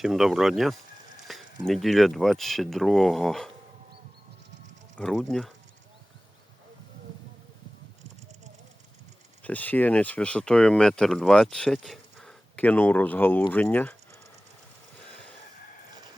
Всім доброго дня. Неділя 22 грудня. Це сіянець висотою метр двадцять. Кинув розгалуження.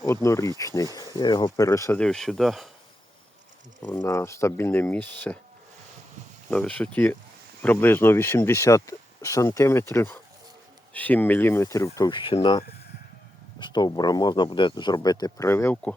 Однорічний. Я його пересадив сюди на стабільне місце. На висоті приблизно 80 сантиметрів, 7 міліметрів товщина стовбура можна буде зробити прививку,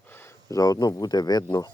заодно буде видно,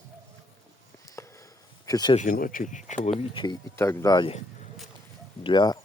чи це жіночий, чи чоловічий і так далі. Для,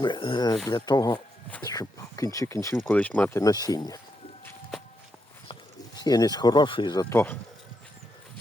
е, для того, щоб в кінці кінців колись мати насіння. Сіянець хороший, зато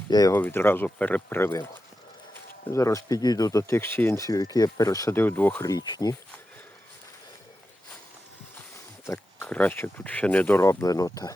я його відразу перепривив. Зараз підійду до тих сіянців, які я пересадив двохрічні. Так краще тут ще не дороблено. Та.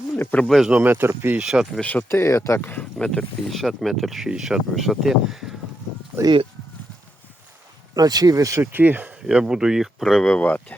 Вони приблизно метр п'ятдесят висоти, а так метр п'ятдесят, метр шістдесят висоти. І на цій висоті я буду їх прививати.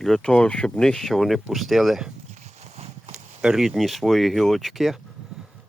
Для того, щоб нижче вони пустили рідні свої гілочки.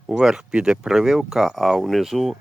Уверх піде прививка, а внизу,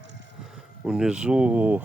внизу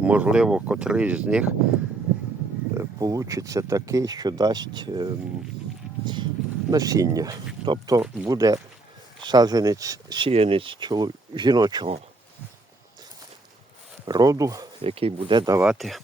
можливо, котрий з них вийде такий, що дасть ем, насіння. Тобто буде саджанець, сіянець жіночого роду, який буде давати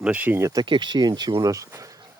насіння. Таких сіянців у нас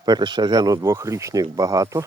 пересаджено двохрічних багато.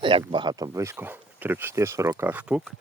А як багато? Близько 30-40 штук.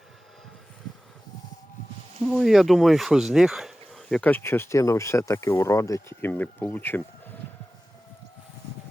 Ну і я думаю, що з них якась частина все-таки уродить і ми получимо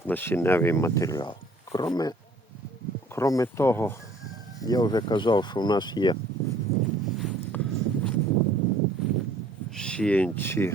насінневий матеріал. Кроме, кроме того, я вже казав, що в нас є сіянці,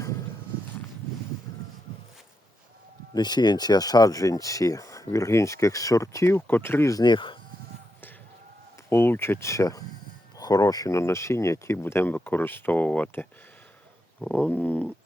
не сіянці, а саджанці віргінських сортів, котрі з них получаться хороші на насіння, ті будемо використовувати.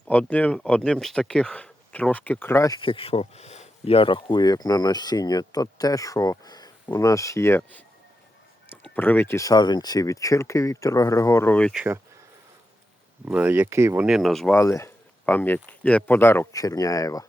Одним, одним з таких трошки кращих, що я рахую як на насіння, то те, що у нас є привиті саджанці від Чирки Віктора Григоровича, який вони назвали пам'ять, е, подарок Черняєва.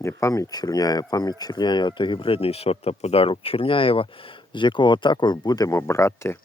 Не пам'ять Черняєва, пам'ять Черняєва то гібридний сорт, а подарок Черняєва, з якого також будемо брати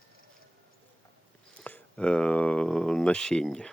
е, насіння.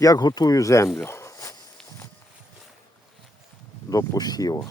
Як готую землю до посіву?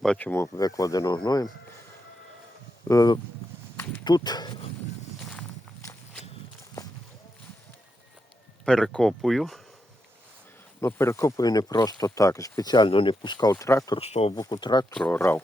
Бачимо, викладено гноєм. Е, Тут перекопую. Ну, перекопую не просто так. Спеціально не пускав трактор, з того боку трактор орав.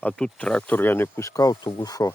А тут трактор я не пускав, тому що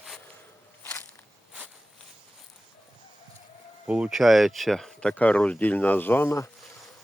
Получається така роздільна зона.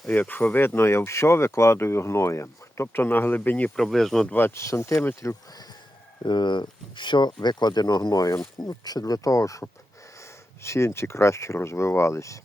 Якщо видно, я все викладаю гноєм. Тобто на глибині приблизно 20 см е, все викладено гноєм. Ну, це для того, щоб сіянці краще розвивались.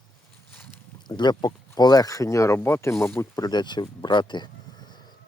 Для полегшення роботи, мабуть, прийдеться брати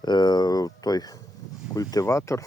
е, той культиватор,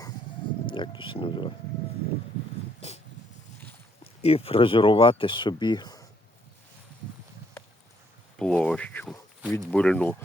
як це називає, і фрезерувати собі площу від бурину.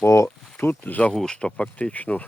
Бо тут загусто фактично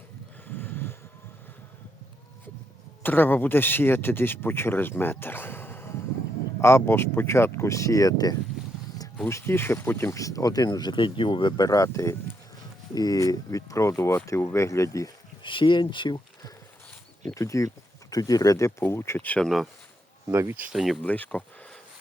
треба буде сіяти десь по через метр. Або спочатку сіяти густіше, потім один з рядів вибирати і відпродувати у вигляді сіянців. І тоді, тоді ряди получаться на, на відстані близько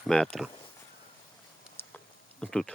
метра. Тут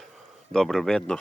добре видно.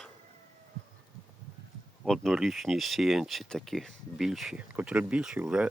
Однорічні сіянці такі більші, котрі більші вже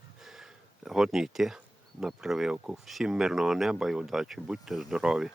годні йти на прививку. Всім мирного неба і удачі, будьте здорові.